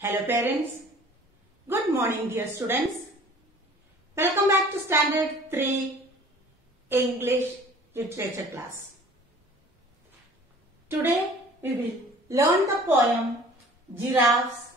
Hello parents. Good morning dear students. Welcome back to Standard 3 English Literature class. Today we will learn the poem Giraffes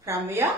from your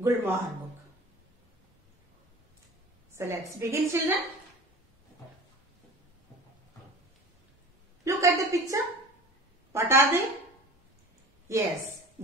Gulmohar book. So let's begin children.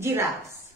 Giraffes.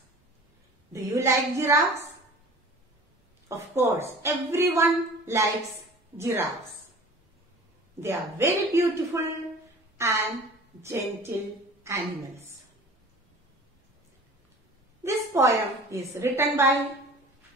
Do you like giraffes? Of course, everyone likes giraffes. They are very beautiful and gentle animals. This poem is written by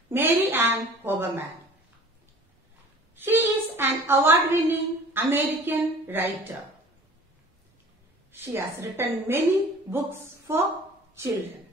Mary Ann Hoberman. She is an award-winning American writer. She has written many books for children.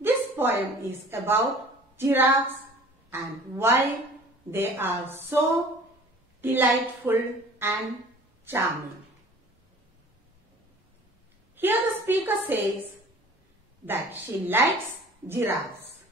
This poem is about giraffes and why they are so delightful and charming. Here the speaker says that she likes giraffes.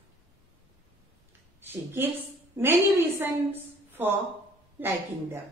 She gives many reasons for liking them.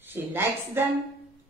She likes them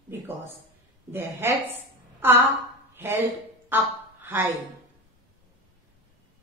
because their heads are held up high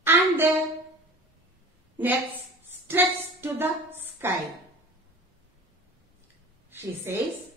and their necks stretched to the sky. She says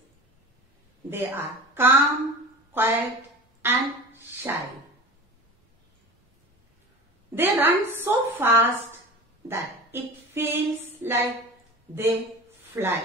they are calm, quiet and shy. They run so fast that it feels like they fly.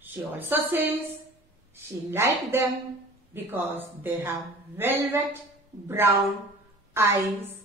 She also says she liked them because they have velvet brown eyes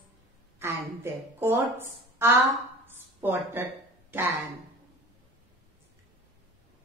and their coats are spotted tan.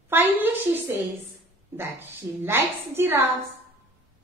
Finally, she says that she likes giraffes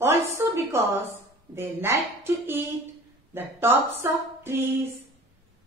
also because they like to eat the tops of trees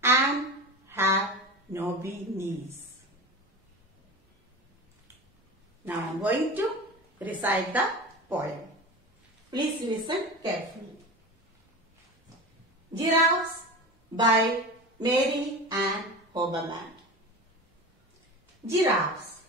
and have knobby knees. Now I am going to recite the poem. Please listen carefully. Giraffes by Mary Ann Hoberman. Giraffes.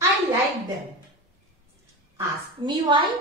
I like them. Ask me why?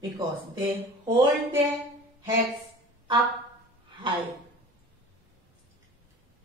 Because they hold their heads up high.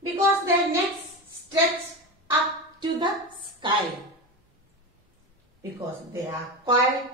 Because their necks stretch up to the sky because they are quiet,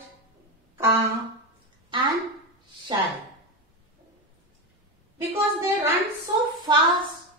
calm and shy. Because they run so fast,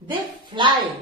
they fly.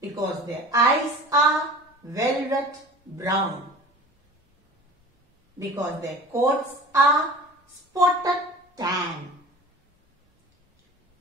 Because their eyes are velvet brown. Because their coats are spotted tan.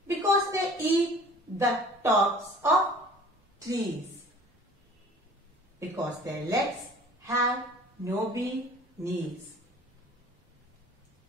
Because they eat the tops of trees because their legs have knobby knees.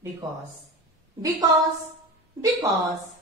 Because, because, because,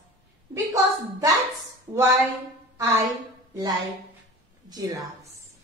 because that's why I like giraffes.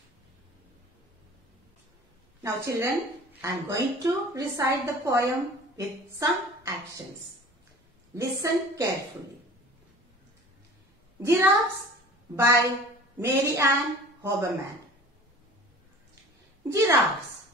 Now children, I am going to recite the poem with some actions. Listen carefully. Giraffes by Mary Ann Hoberman. Giraffes.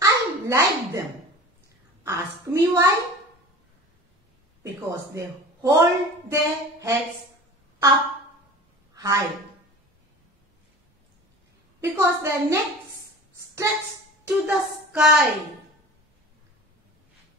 I like them. Ask me why? Because they hold their heads up high. Because their necks stretch to the sky.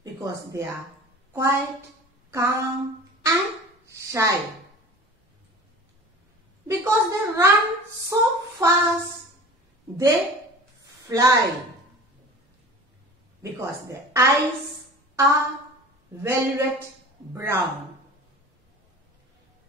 Because they are quiet, calm and shy. Because they run so fast, they fly because their eyes are velvet brown.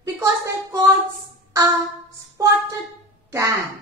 Because their coats are spotted tan.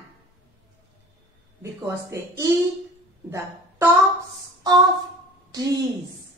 Because they eat the tops of trees.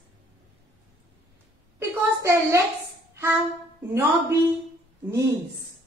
Because their legs have knobby knees.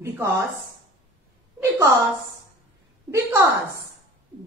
Because, because, because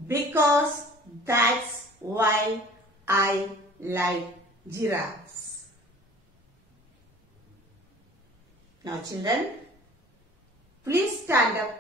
because That's why I like giraffes. Now children, please stand up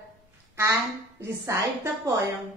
and recite the poem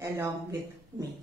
along with me.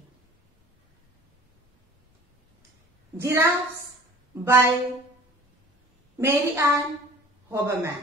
Giraffes by Mary Ann Hoberman.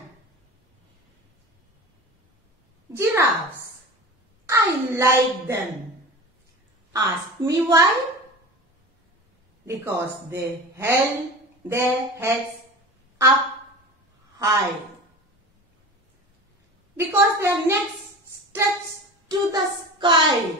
Giraffes. I like them. Ask me why? Because they held their heads up high. Because their necks stretched to the sky.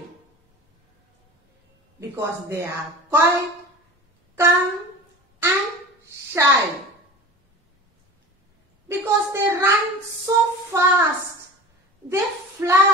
Because they are quiet, calm and shy. Because they run so fast they fly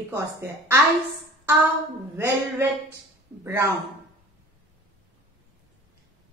because their eyes are velvet brown.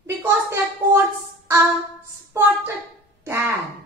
Because their coats are spotted tan.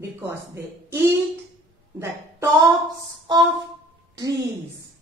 Because they eat the tops of trees.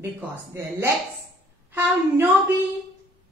Because their legs have knobby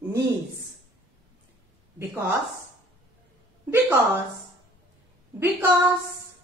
knees. Because, because because,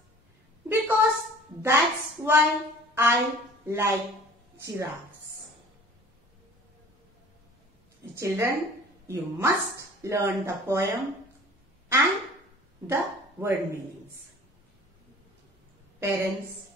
because that's why I like giraffes. Children, you must learn the poem and the word meanings. Parents,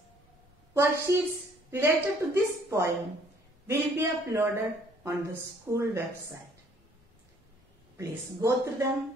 worksheets related to this poem will be uploaded on the school website. Please go through them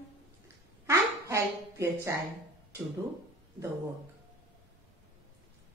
and help your child to do the work.